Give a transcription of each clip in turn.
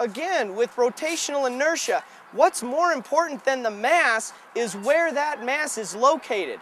Again, with rotational inertia, what's more important than the mass is where that mass is located.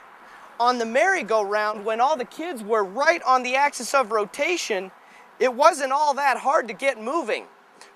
On the merry-go-round, when all the kids were right on the axis of rotation, it wasn't all that hard to get moving.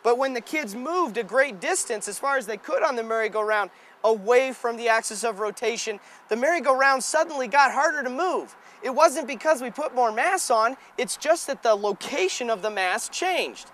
But when the kids moved a great distance, as far as they could on the merry-go-round, away from the axis of rotation, the merry-go-round suddenly got harder to move. It wasn't because we put more mass on, it's just that the location of the mass changed.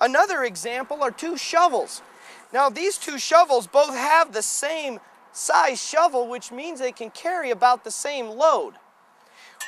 Another example are two shovels. Now these two shovels both have the same size shovel, which means they can carry about the same load.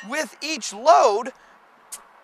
With each load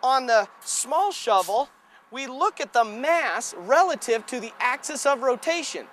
on the small shovel, we look at the mass relative to the axis of rotation.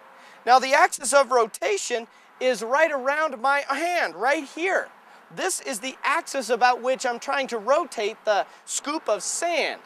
Now the axis of rotation is right around my hand, right here. This is the axis about which I'm trying to rotate the scoop of sand.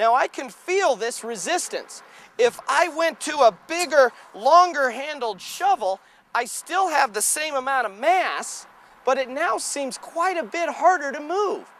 Now I can feel this resistance. If I went to a bigger, longer handled shovel, I still have the same amount of mass, but it now seems quite a bit harder to move.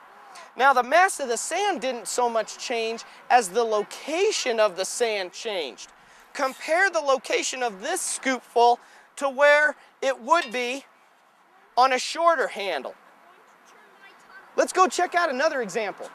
Now the mass of the sand didn't so much change as the location of the sand changed. Compare the location of this scoopful to where it would be on a shorter handle. Let's go check out another example.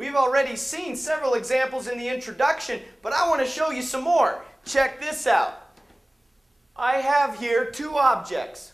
We've already seen several examples in the introduction, but I want to show you some more. Check this out. I have here two objects.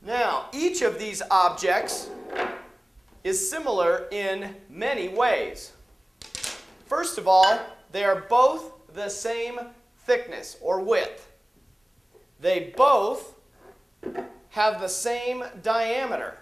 Now, each of these objects is similar in many ways. First of all, they are both the same thickness or width. They both have the same diameter.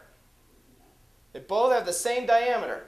They both have the same diameter.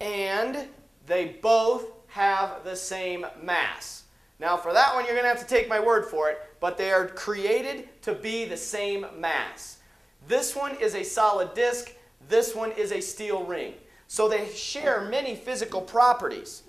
And they both have the same mass. Now for that one, you're going to have to take my word for it, but they are created to be the same mass. This one is a solid disk. This one is a steel ring. So they share many physical properties.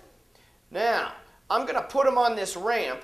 Now, I'm going to put them on this ramp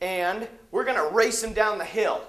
and we're going to race them down the hill.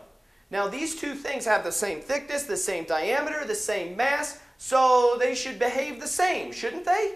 Now these two things have the same thickness, the same diameter, the same mass, so they should behave the same, shouldn't they?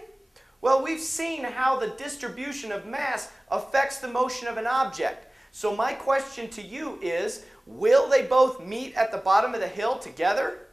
Well, we've seen how the distribution of mass affects the motion of an object. So my question to you is, will they both meet at the bottom of the hill together?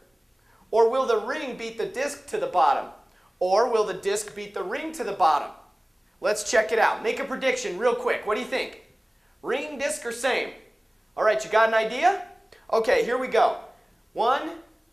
Or will the ring beat the disc to the bottom? Or will the disc beat the ring to the bottom? Let's check it out. Make a prediction real quick. What do you think? Ring, disc, or same? All right, you got an idea? Okay, here we go. One,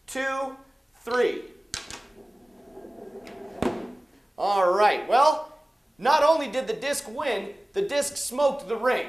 two, three. All right, well, not only did the disc win, the disc smoked the ring.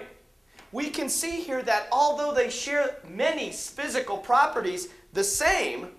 We can see here that although they share many physical properties the same,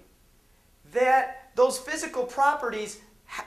that those physical properties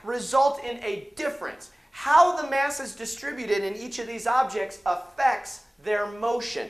result in a difference. How the mass is distributed in each of these objects affects their motion.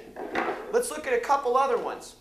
Let's look at a couple other ones.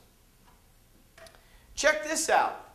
Check this out.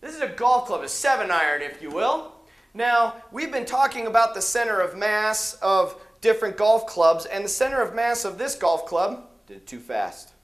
This is a golf club, a seven iron if you will. Now, we've been talking about the center of mass of different golf clubs, and the center of mass of this golf club, did it too fast.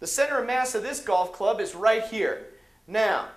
The center of mass of this golf club is right here. Now,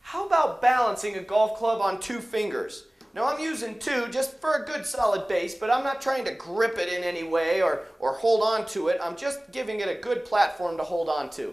how about balancing a golf club on two fingers? Now I'm using two just for a good solid base, but I'm not trying to grip it in any way or, or hold on to it. I'm just giving it a good platform to hold on to.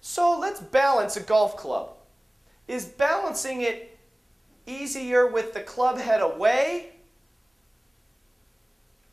So let's balance a golf club. Is balancing it easier with the club head away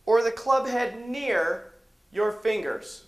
or the club head near your fingers?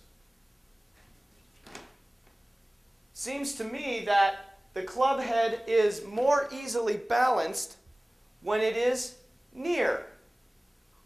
Seems to me that the club head is more easily balanced when it is near.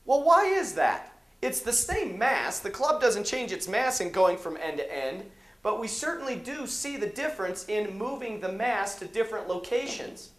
Well, why is that? It's the same mass. The club doesn't change its mass in going from end to end, but we certainly do see the difference in moving the mass to different locations.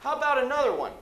How about another one?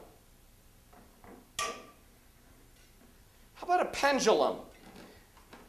How about a pendulum?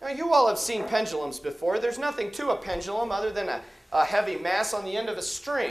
Now, you all have seen pendulums before. There's nothing to a pendulum other than a a heavy mass on the end of a string.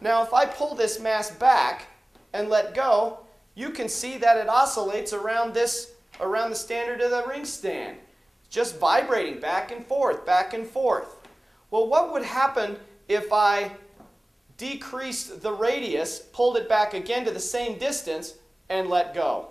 Now if I pull this mass back and let go, you can see that it oscillates around this around the standard of the ring stand. Just vibrating back and forth, back and forth. Well, what would happen if I decreased the radius, pulled it back again to the same distance, and let go.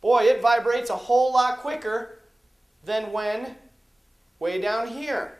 Boy, it vibrates a whole lot quicker than when way down here.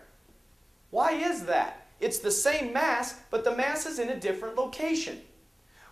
Why is that? It's the same mass, but the mass is in a different location.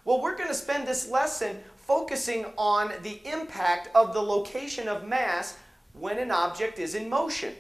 Well, we're going to spend this lesson focusing on the impact of the location of mass when an object is in motion.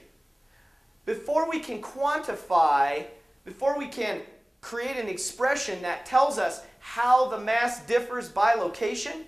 Before we can quantify, before we can create an expression that tells us how the mass differs by location,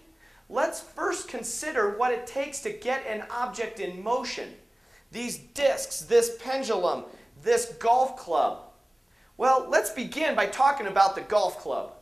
let's first consider what it takes to get an object in motion. These discs, this pendulum, this golf club. Well, let's begin by talking about the golf club.